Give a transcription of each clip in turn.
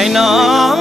Ain't no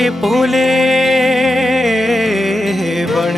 ਤੇ ਭੋਲੇ ਬਣ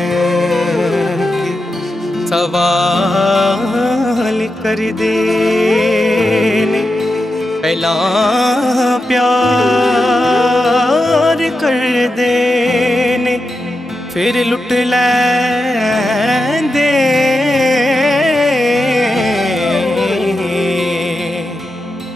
ਕੇ ਸਵਾਲ ਕਰਦੇ ਨੇ। ਪਹਿਲਾਂ ਪਿਆਰ ਕਰਦੇ ਨੇ, ਫਿਰ ਲੁੱਟ ਲੈਂਦੇ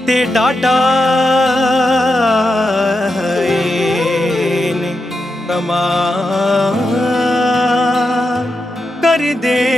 ਤੇ ਡਾਡਾ ਕਰਦੇ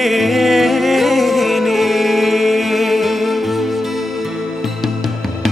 ਨੇ।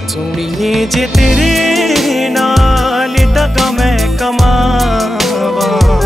ਸੋਣੀਏ ਜੇ ਤੇਰੇ ਨਾਲ ਦਗਾ ਮੈਂ ਕਮਾਵਾਂ।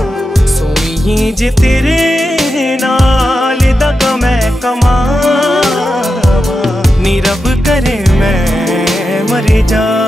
ਸੋਣੀਏ ਜੇ ਤੇਰੇ ਨਾਲ ਦਗਾ ਮੈਂ ਕਮਾਵਾਂ। ਨੀ ਰੱਬ ਕਰੇ ਮੈਂ ਮਰ ਜਾ।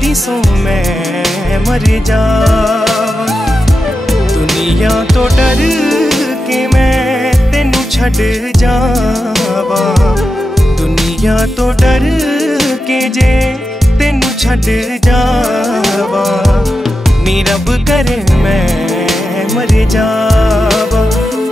ਦੀ ਸੋ ਮੈਂ ਮਰ ਜਾਵਾਂ ਦੁਨੀਆ ਤੋਂ ਡਰ ਕੇ ਮੈਂ ਤੈਨੂੰ ਛੱਡ ਜਾਵਾਂ ਦੁਨੀਆ ਤੋਂ ਡਰ ਕੇ ਜੇ ਤੈਨੂੰ ਛੱਡ ਜਾਵਾਂ ਨੀ ਰੱਬ ਕਰੇ ਮੈਂ ਮਰ ਜਾਵਾਂ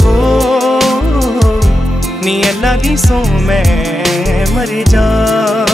ਓ ਨੀ ਅੱਲਾ ਦੀ ਸੋ ਮੈਂ ਮਰ ਜਾਵਾਂ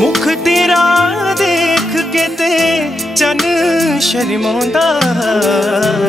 ਮੁਖ ਤੇਰਾ ਦੇਖ ਕੇ ਤੇ ਚੰਨ ਸ਼ਰਮਾਉਂਦਾ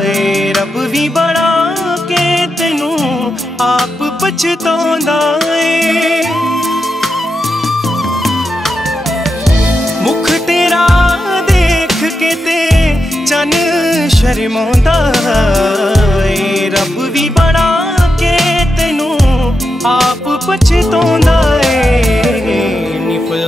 ਏ। ਰੱਬ ਵੀ ਬੜਾ ਕੇ ਤੈਨੂੰ ਆਪ ਪਛਤਾਉਂਦਾ ਏ। ਮੁਖ ਤੇਰਾ ਦੇਖ ਕੇ ਤੇ ਚੰਨ ਸ਼ਰਮਾਉਂਦਾ ਏ। ਰੱਬ ਵੀ ਬੜਾ ਕੇ ਤੈਨੂੰ ਆਪ ਪਛਤਾਉਂਦਾ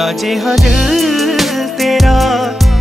ਫੁੱਲਾਂ ਜਿਹਾ ਦਿਲ ਤੇਰਾ,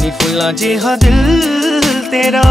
ਨੀ ਫੁੱਲਾਂ ਜਿਹਾ ਦਿਲ ਤੇਰਾ,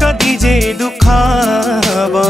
ਕਦੀ ਜੇ ਦੁਖਾਵਾ,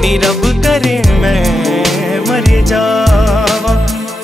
ਨੀ ਰੱਬ ਕਰੇ ਮੈਂ ਮਰ ਜਾਵਾ।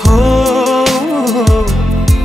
ਹੋ,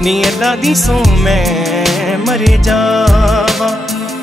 ਨੀ ਅੱਲਾ ਦੀ ਸੋ ਮੈਂ ਮਰ ਜਾਵਾਂ।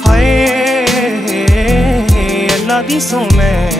ਹਾਏ, ਅੱਲਾ ਦੀ ਸੋ ਮੈਂ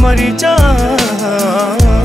ਮਰ ਜਾਵਾਂ।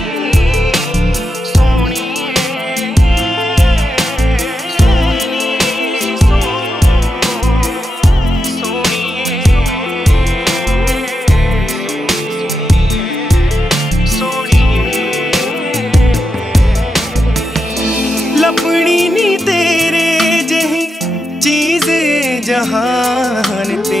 ਜਹਾਨ ਤੇ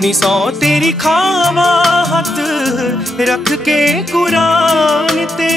ਨੀ ਸੌ ਤੇਰੀ ਖਾਵਾ ਹੱਥ ਰੱਖ ਕੇ ਕੁਰਾਨ ਤੇ।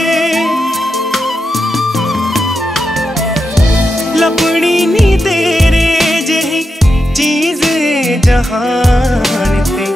ਲੱਭਣੀ ਨੀ ਤੇਰੇ ਜਿਹੀ ਚੀਜ਼ ਜਹਾਨ ਤੇ।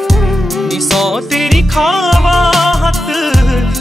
ਨੀ ਸੌ ਤੇਰੀ ਖਾਵਾ ਹੱਥ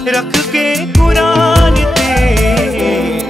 ਰੱਖ ਕੇ ਕੁਰਾਨ ਤੇ।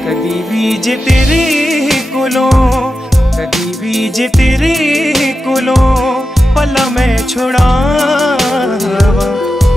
ਕਦੀ ਵੀ ਜੇ ਤੇਰੇ ਕੋਲੋਂ, ਕਦੀ ਵੀ ਜੇ ਤੇਰੇ ਕੋਲੋਂ ਪਲਾ ਮੈਂ ਛੁੜਾਵਾਂ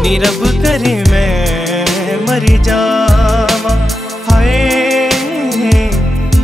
ਨੀ ਰੱਬ ਕਰੇ ਮੈਂ ਮਰ ਜਾਵਾਂ ਹਾਏ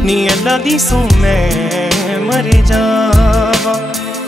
ਨੀ ਅੱਲਾ ਦੀ ਸੋ ਮੈਂ ਮਰ ਜਾਵਾਂ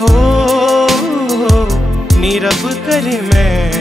ਹੋ ਨੀ ਰੱਬ ਕਰੇ ਮੈਂ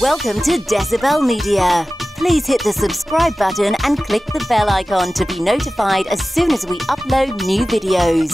Welcome to Decibel Media. please hit the subscribe button and click the bell icon to be notified as soon as we upload new videos.